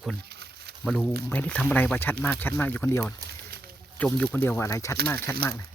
กคนมาดูไม่ได้ทำอะไรว่าชัดมากชัดมากอยู่คนเดียว จมอยู่คนเดียวว่าอะไรชัดมากชัดมากเลย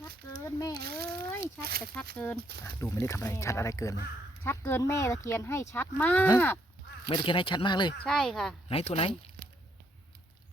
ชัดเกินแม่เอ้ยชัดแต่ชัดเกินอะดูไม่ได้ทำอะไรชัดอะไรเกินเลยชัดเกินแม่ตะเคียนให้ชัดมากไม่ได้เขียนให้ชัดมากเลย ใช่ค่ะไหนตัวไหน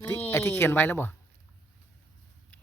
ที่นี่ไอที่เขียนไว้แล้วบ่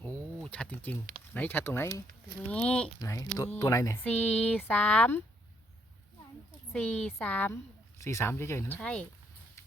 โอ้ชัดจริง ๆ ไหนชัดตรงไหนนี่ไหนตัวตัวไหนเนี่ยสี่สามสี่สามสี่สามเฉยๆนะใช่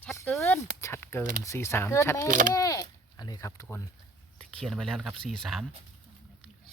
ชัดเกิน ชัดเกินสี่สามเกินชัดแม่เกิน อันนี้ครับทุกคนที่เขียนไว้แล้วนะครับสี่สาม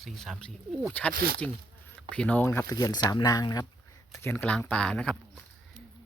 สี่สามสี่อู้ชัดจริงๆ พี่น้องนะครับตะเคียนสามนางนะครับตะเคียนกลางป่านะครับ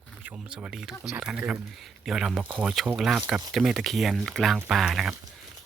คุณผู้ชมสวัสดีทุกคนทุกท่านนะครับ เดี๋ยวเรามาขอโชคลาภกับเจ้าแม่ตะเคียนกลางป่านะครับ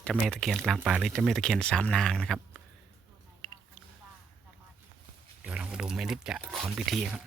เจ้าแม่ตะเคียนกลางป่าหรือเจ้าแม่ตะเคียนสามนางนะครับ เดี๋ยวเรามาดูแม่นิดจะขอนพิธีครับ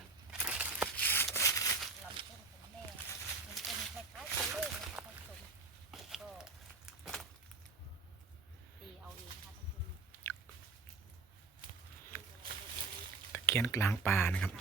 เคียนกลางป่านะครับ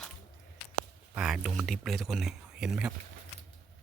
ป่าดงดิบเลยทุกคนเห็นไหมครับ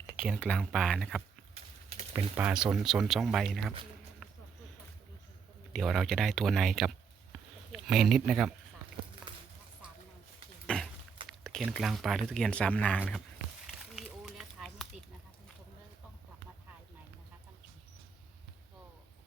ตะเคียนกลางป่านะครับ เป็นป่าสนสนสองใบนะครับ เดี๋ยวเราจะได้ตัวไหนกับเมนิดนะครับตะเคียนกลางป่าหรือตะเคียนสามนางนะครับมานผู้ชมเลยต้องกลับมาถ่ายใหม่นะคะท่านผู้ชมก็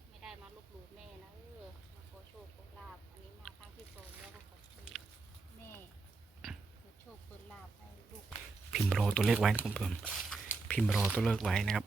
ไม่ได้มาลบหลู่แม่นะเออมาขอโชคขอลาบอันนี้มาครั้งที่สองแล้วก็ขอให้แม่ ขอโชคขอลาบให้ลูกพิมพ์รอตัวเลขไว้นะครับผมพิมพ์รอตัวเลขไว้นะครับ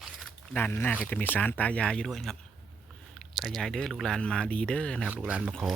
ด้านหน้าก็จะมีสารตายายอยู่ด้วยนะครับ ตายายเด้อลูกหลานมาดีเด้อนะครับ ลูกหลานมาขอ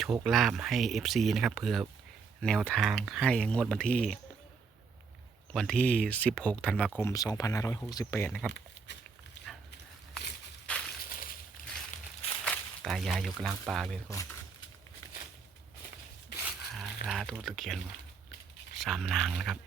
โชคลาภให้ FC นะครับเพื่อแนวทางให้งวดวันที่ วันที่ 16 ธันวาคม 2568 นะครับ ตายายอยู่กลางป่าเลยทุกคนหาราตัวตะเคียน สามนางนะครับ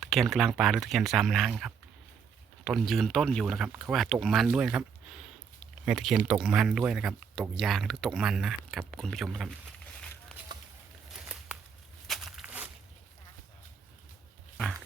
ตะเคียนกลางป่าหรือตะเคียนสามนางครับ ต้นยืนต้นอยู่นะครับ เขาว่าตกมันด้วยครับแม่ตะเคียนตกมันด้วยนะครับ ตกยางหรือตกมันนะครับคุณผู้ชมนะครับ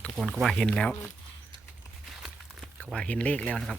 ทุกคนก็ว่าเห็นแล้วเขาว่าเห็นเลขแล้วนะครับ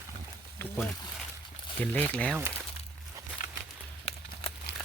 ทุกคนเห็นเลขแล้ว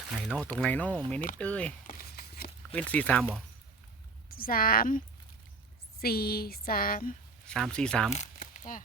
ไหนโน่ตรงไหนโน่ไม่นิดเอ้ยเป็นสี่สามบ่ สามสี่สามสามสี่สามจ้ะ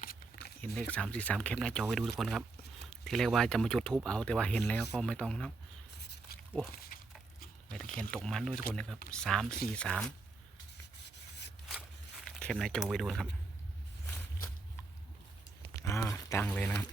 เห็นเลขสามสี่สามแคปหน้าจอไว้ดูทุกคนครับ ที่เรียกว่าจะมาจุดทูบเอาแต่ว่าเห็นแล้วก็ไม่ต้องนะโอ้ไม่ตะเคียนตกมันด้วยทุกคนนะครับสามสี่สามแคปหน้าจอไว้ดูนะครับอ่าตั้งเลยนะครับ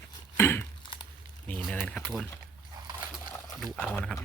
นี่เลยนะครับทุกคน ดูเอานะครับ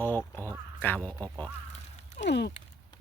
ออกออกกามออกออกออกอืม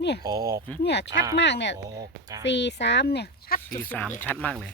เนี่ย ออกเนี่ยชัดมากเนี่ย ออกกลางสี่สามเนี่ย ชัดสี่สุดๆสามเลยชัดมากเลย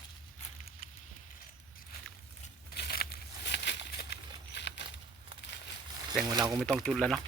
แสดงว่าเราก็ไม่ต้องจุดแล้วเนาะ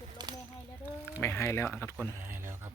จุดลบแม่ให้แล้วเด้อไม่ให้แล้วอะครับทุกคน ให้แล้วครับ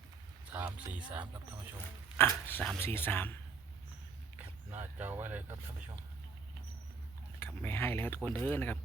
สามสี่สามครับท่านผู้ชมอะสามสี่สามแคปหน้าจอไว้เลยครับท่านผู้ชม ครับไม่ให้แล้วทุกคนเด้อนะครับ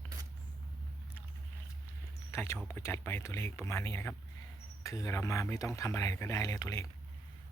ถ้าชอบก็จัดไปตัวเลขประมาณนี้นะครับ คือเรามาไม่ต้องทำอะไรก็ได้แล้วตัวเลข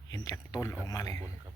เห็นจากต้นออกมาเลยบนครับ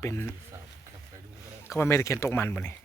เป็นสามแคปไปดูก็ได้เขาว่าเมตะเคียนตกมันบ่เนี่ย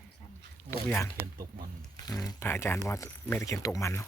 ตกอย่างเขียนตกมันอืมพระอาจารย์ว่าเมตะเคียนตกมันเนาะ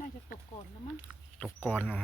น่าจะตกก่อนแล้วมั้งตกก่อนอ๋อ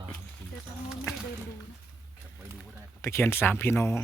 สามสี่เดี๋ยวทาสางมโน้นไม่เดินดูนะแคปไปดูก็ได้ครับตะเคียนสามพี่น้อง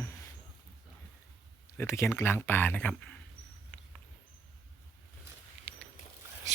หรือตะเคียนกลางป่านะครับ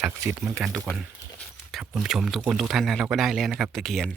ศักดิ์สิทธิ์เหมือนกันทุกคนครับคุณผู้ชมทุกคนทุกท่านนะเราก็ได้แล้วนะครับ ตะเคียน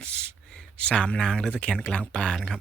สามนางหรือตะเคียนกลางป่านะครับ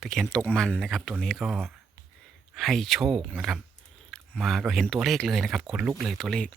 ตะเคียนตกมันนะครับ ตัวนี้ก็ให้โชคนะครับ มาก็เห็นตัวเลขเลยนะครับขนลุกเลยตัวเลข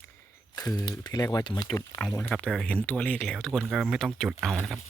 คือที่แรกว่าจะมาจุดเอานะครับแต่เห็นตัวเลขแล้ว ทุกคนก็ไม่ต้องจุดเอานะครับ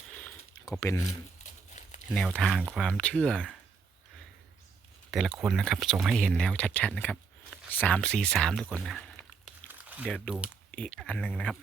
ก็เป็นแนวทางความเชื่อ แต่ละคนนะครับ ส่งให้เห็นแล้วชัดๆนะครับสามสี่สามทุกคนนะ เดี๋ยวดูอีกอันหนึ่งนะครับ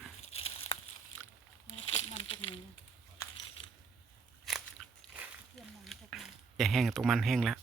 จะแห้งตรงมันแห้งแล้ว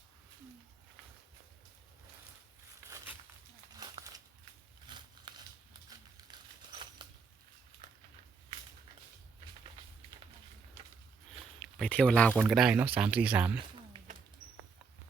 ไปเที่ยวลาวคนก็ได้เนาะสามสี่สาม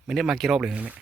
ไม่ได้มากี่รอบเลยนะแม่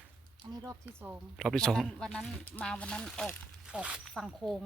อันนี้รอบที่สองรอบที่สอง วันนั้นวันนั้นมาวันนั้นออกออกฝั่งโค้ง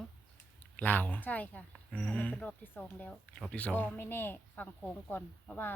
ลาว ใช่ค่ะอือันนี้มเป็นรอบที่สองแล้วรอบที่สองก็ไม่แน่ฝั่งโค้งก่อน เพราะว่า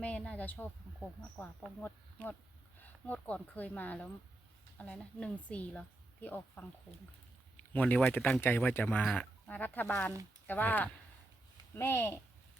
แม่น่าจะชอบฝั่งโค้งมากกว่าเพราะงวดงวดงวดก่อนเคยมาแล้ว อะไรนะหนึ่งสี่เหรอที่ออกฝั่งโค้ง งวดนี้ว่าจะตั้งใจว่าจะมา มารัฐบาลแต่ว่าครับแม่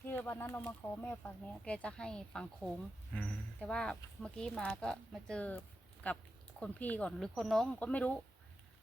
ที่วันนั้นเรามาขอแม่ฝั่งเนี้ยแกจะให้ฝั่งโค้ง อืมแต่ว่าเมื่อกี้มาก็มาเจอกับคนพี่ก่อน หรือคนน้องก็ไม่รู้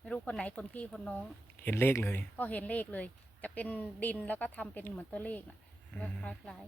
ไม่รู้คนไหนคนพี่คนน้อง เห็นเลขเลย ก็เห็นเลขเลย จะเป็นดินแล้วก็ทำเป็นเหมือนตัวเลขนะอืก็ม คล้าย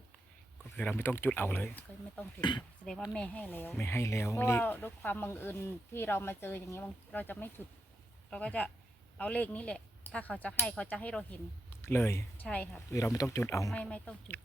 ก็คือเราไม่ต้องจุดเอาเลย ๆก็ไม่ต้องจุดแสดงว่าแม่ให้แล้วไม่ให้แล้วเพราะเลว่าขด้วยความบังเอิญที่เรามาเจออย่างนี้บางเราจะไม่จุด เราก็จะเอาเลขนี้แหละ ถ้าเขาจะให้เขาจะให้เราเห็นเลยใช่ครับคือเราไม่ต้องจุดเอา ไม่ไม่ต้องจุด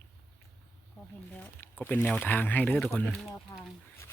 ก็เห็นแล้วก็เป็นแนวทางให้เด้อทุกคน เป็นแนวทาง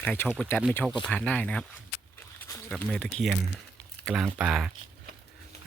ใครชอบก็จัดไม่ชอบก็ผ่านได้นะครับสำหรับเมตะเคียนกลางป่า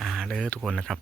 อ่าเด้อทุกคนนะครับ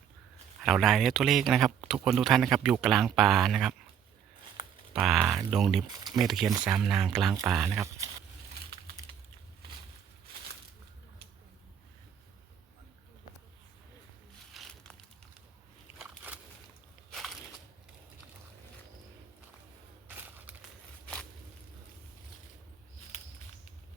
เราได้เลขตัวเลขนะครับ ทุกคนทุกท่านนะครับ อยู่กลางป่านะครับ ป่าดงดิบเมตะเคียนสามนางกลางป่านะครับ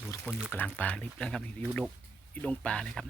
ดูทุกคนอยู่กลางป่าลิบนะครับอยู่ดงอยู่ดงป่าเลยครับ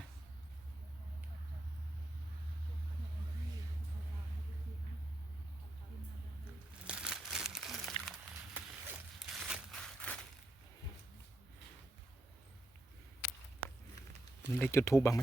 ได้จุดทูบบ้างไหม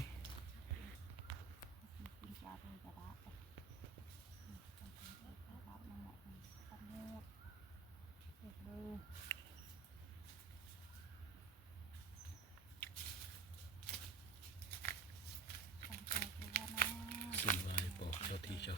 บอ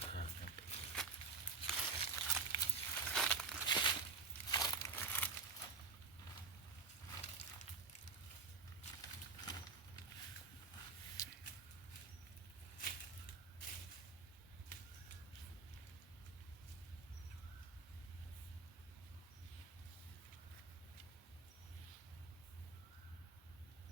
ก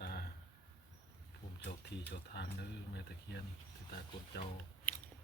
ตาภูมิเจ้าที่เจ้าทางเด้อแม่ตะเคียนที่ตาคนเจ้า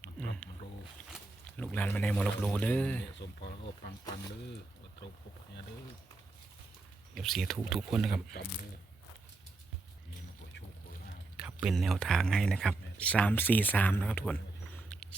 มันปรับมันรู้ลูกหลานมาในมรบรูเด้อเนี่ยสมพรก็พลังปันเด้อวัดตรงพบเนี่ยเด้อเก็บเสียถูกทุกคนนะครับ จำเด้อนี่มันก็โชคโคตรมากครับเป็นแนวทางให้นะครับสามสี่สามนะครับทุกคน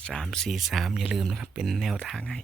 สามสี่สามอย่าลืมนะครับ เป็นแนวทางให้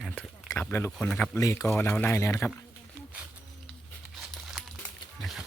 อะกลับแล้วทุกคนนะครับ เลขก็เราได้แล้วนะครับนะครับ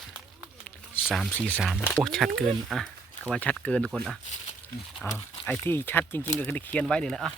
สามสี่สามโอ้ชัดเกินอะเขาว่าชัดเกินทุกคนอะเอาไอ้ที่ชัดจริง ๆ ก็คือที่เขียนไว้นี่แหละอะ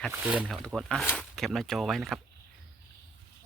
ชัดเกินครับทุกคนอะแคปหน้าจอไว้นะครับ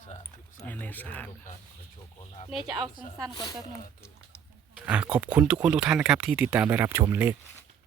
สาธุสาแม่ในธุสาธุลูกหลานขอโชคขอลาภเมย์จะเอาสั้นๆก่อนแป๊บนึงอะขอบคุณทุกคนทุกท่านนะครับ ที่ติดตามและรับชมเลข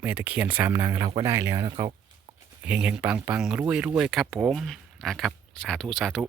แม่ตะเคียนสามนางเราก็ได้แล้วแล้วก็เฮงเฮงปังปังรวยรวยครับ ผมอะครับ สาธุสาธุ